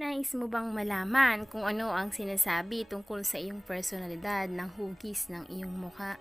Nais mo bang malaman kung ano ang sinasabi tungkol sa iyong personalidad ng hugis ng iyong muka?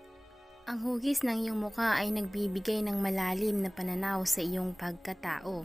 Ang hugis ng iyong muka ay nagbibigay ng malalim na pananaw sa iyong pagkatao.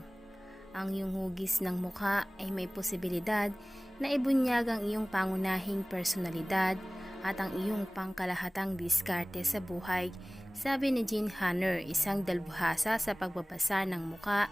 Ang iyong hugis ng muka ay may posibilidad na ibunyag ang iyong pangunahing personalidad at ang iyong pangkalahatang diskarte sa buhay, sabi ni Jean Hanner, isang dalbuhasa sa pagbabasa ng muka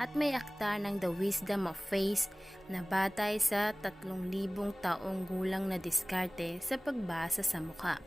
at may akta ng The Wisdom of Face na batay sa 3,000 taong gulang na diskarte sa pagbasa sa muka.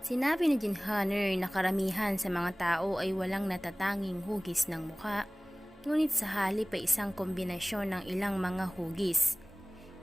Sinabi ni Jean Hanner na karamihan sa mga tao ay walang natatanging hugis ng muka, ngunit sa halip ay isang kombinasyon ng ilang mga hugis.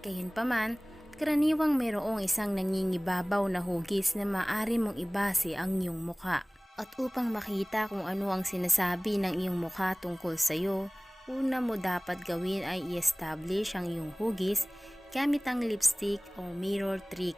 Gayunpaman, karaniwang mayroong isang nangingibabaw na hugis na maaari mong ibase ang iyong muka. At upang makita kung ano ang sinasabi ng iyong mukha tungkol sa iyo, una mo dapat gawin ay i-establish ang iyong hugis gamit ang lipstick o mirror trick.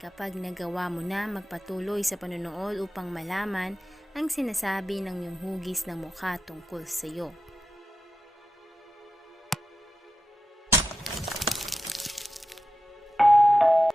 Kapag nagawa mo na, magpatuloy sa panonood upang malaman ang sinasabi ng iyong hugis ng mukha tungkol sa iyo.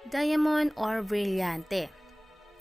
Diamond or brilyante.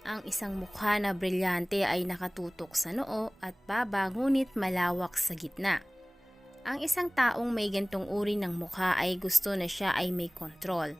Ang isang mukha na brilyante ay nakatutok sa noo at baba ngunit malawak sa gitna. Ang isang taong may gantong uri ng mukha ay gusto na siya ay may kontrol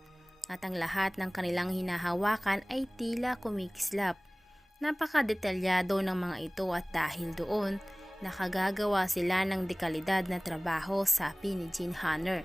at ang lahat ng kanilang hinahawakan ay tila kumikislap. Napakadetalyado ng mga ito at dahil doon, nakagagawa sila ng dekalidad na trabaho sabi ni Jean Hanner.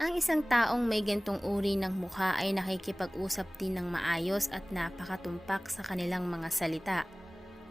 Ang isang taong may gantong uri ng mukha ay nakikipag-usap din ng maayos at napakatumpak sa kanilang mga salita.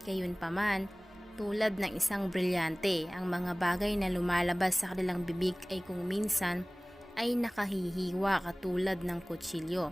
Gayunpaman, tulad ng isang brilyante, ang mga bagay na lumalabas sa kanilang bibig ay kung minsan ay nakahihiwa katulad ng kutsilyo.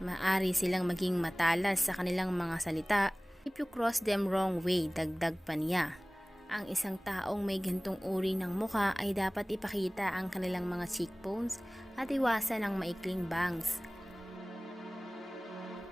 Maari silang maging matalas sa kanilang mga salita if you cross them wrong way, dagdag pa niya. Ang isang taong may gantong uri ng muka ay dapat ipakita ang kanilang mga cheekbones at iwasan ang maikling bangs.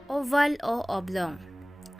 Oval o oblong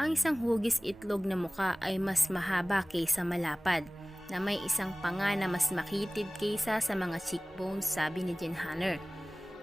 Ang isang hugis itlog na muka ay mas mahaba kaysa malapad na may isang panga na mas makitid kaysa sa mga cheekbones sabi ni Jen Hanner.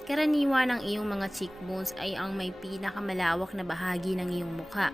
Karaniwan ng iyong mga cheekbones ay ang may pinakamalawak na bahagi ng iyong mukha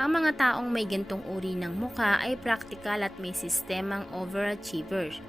ang mga taong may gantong uri ng muka ay praktikal at may sistemang overachievers.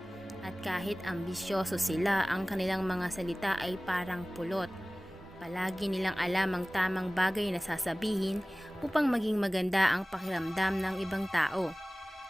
At kahit ambisyoso sila, ang kanilang mga salita ay parang pulot. Palagi nilang alam ang tamang bagay na sasabihin upang maging maganda ang pakiramdam ng ibang tao.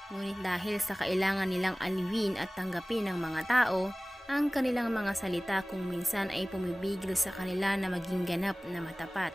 Ngunit dahil sa kailangan nilang aliwin at tanggapin ng mga tao, ang kanilang mga salita kung minsan ay pumibigil sa kanila na maging ganap na matapat.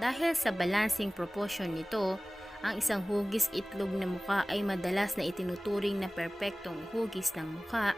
Dahil sa balancing proportion nito, ang isang hugis itlog na muka ay madalas na itinuturing na perpektong hugis ng muka.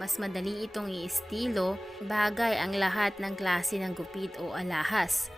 Mas madali itong iestilo, bagay ang lahat ng klase ng gupit o alahas.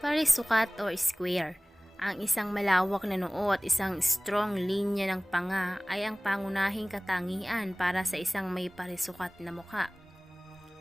Parisukat or square ang isang malawak na noo at isang strong linya ng panga ay ang pangunahing katangian para sa isang may parisukat na mukha.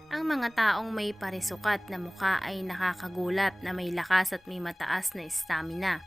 Ang mga taong may parisukat na mukha ay nakakagulat na may lakas at may mataas na stamina.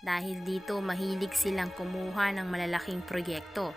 Dahil dito mahilig silang kumuha ng malalaking proyekto.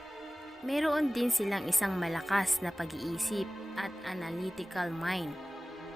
Meron din silang isang malakas na pag-iisip at analytical mind.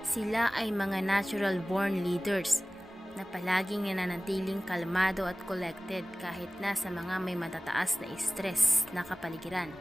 Sila ay mga natural born leaders na palaging nananatiling kalmado at collected kahit na sa mga may matataas na stress na kapaligiran.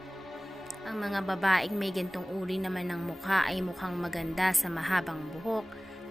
Ang mga babaeng may gantong uri naman ng mukha ay mukhang maganda sa mahabang buhok,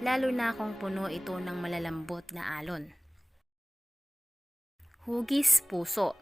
lalo na kung puno ito ng malalambot na alon. Hugis puso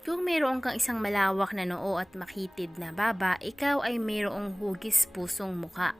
Kung mayroon kang isang malawak na noo at makitid na baba, ikaw ay mayroong hugis pusong mukha.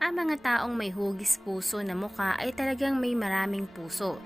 Ang mga taong may hugis puso na mukha ay talagang may maraming puso,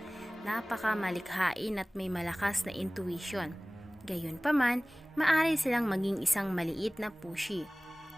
napaka malikhain at may malakas na intuition. Gayunpaman, maari silang maging isang maliit na pushy.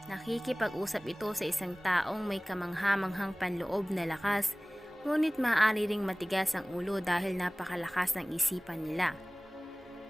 Nakikipag-usap ito sa isang taong may kamanghamanghang panloob na lakas, ngunit maaari ring matigas ang ulo dahil napakalakas ng isipan nila.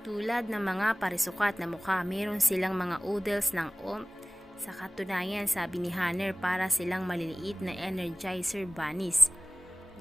Tulad ng mga parisukat na mukha, meron silang mga oodles ng oomph sa katunayan, sabi ni Hanner, para silang maliliit na energizer bunnies.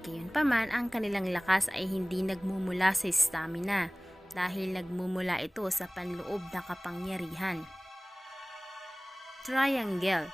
Gayunpaman, ang kanilang lakas ay hindi nagmumula sa stamina, dahil nagmumula ito sa panloob na kapangyarihan. Triangle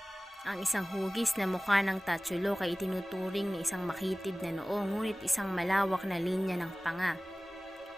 Ang isang hugis na mukha ng tatsulok ay itinuturing na isang makitid na noo ngunit isang malawak na linya ng panga.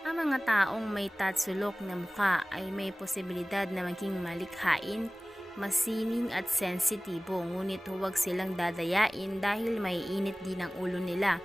Ang mga taong may tatsulok na mukha ay may posibilidad na maging malikhain, masining at sensitibo ngunit huwag silang dadayain dahil may init din ang ulo nila.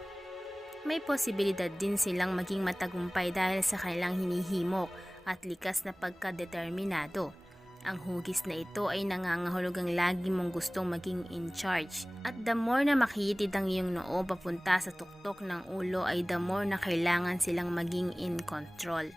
May posibilidad din silang maging matagumpay dahil sa kanilang hinihimok at likas na pagkadeterminado. Ang hugis na ito ay nangangahulugang lagi mong gustong maging in charge. At the more na makitid ang iyong noo papunta sa tuktok ng ulo ay the more na kailangan silang maging in control.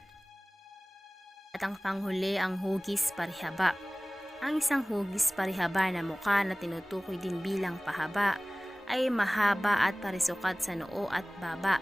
At ang panghuli ang hugis parihaba. Ang isang hugis parihaba na mukha na tinutukoy din bilang pahaba ay mahaba at parisukat sa noo at baba.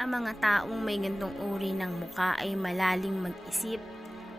Ang mga taong may gantong uri ng muka ay malaling mag-isip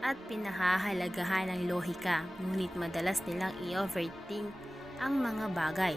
at pinahahalagahan ng lohika, ngunit madalas nilang i-overthink ang mga bagay.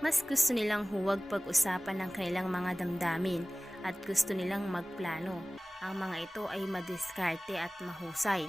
Mas gusto nilang huwag pag-usapan ng kanilang mga damdamin at gusto nilang magplano. Ang mga ito ay madiskarte at mahusay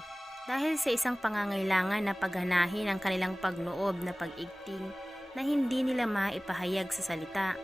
dahil sa isang pangangailangan na pagganahin ang kanilang pagnoob na pag-igting na hindi nila maipahayag sa salita.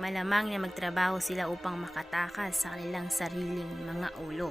Malamang na magtrabaho sila upang makatakas sa kanilang sariling mga ulo.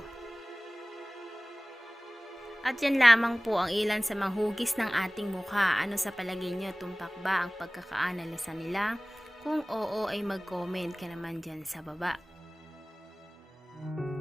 At yan lamang po ang ilan sa mga hugis ng ating mukha. Ano sa palagay nyo, tumpak ba ang pagkakaanalisa nila? Kung oo ay mag-comment ka naman dyan sa baba.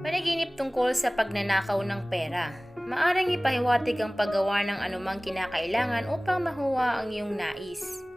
Panaginip tungkol sa pagnanakaw ng pera. Maaring ipahiwatig ang paggawa ng anumang kinakailangan upang mahuwa ang iyong nais.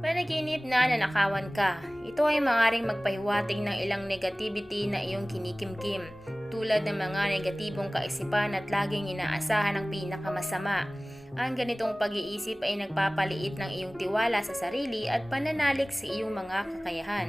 Panaginip na nanakawan ka. Ito ay maaring magpahiwatig ng ilang negativity na iyong kinikimkim tulad ng mga negatibong kaisipan at laging inaasahan ng pinakamasama. Ang ganitong pag-iisip ay nagpapaliit ng iyong tiwala sa sarili at pananalik sa iyong mga kakayahan.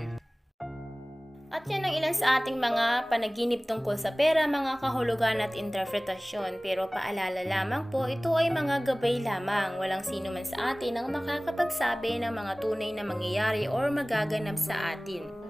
At yan ang ilan sa ating mga panaginip tungkol sa pera, mga kahulugan at interpretasyon. Pero paalala lamang po, ito ay mga gabay lamang. Walang sino man sa atin ang makakapagsabi ng mga tunay na mangyayari or magaganap sa atin.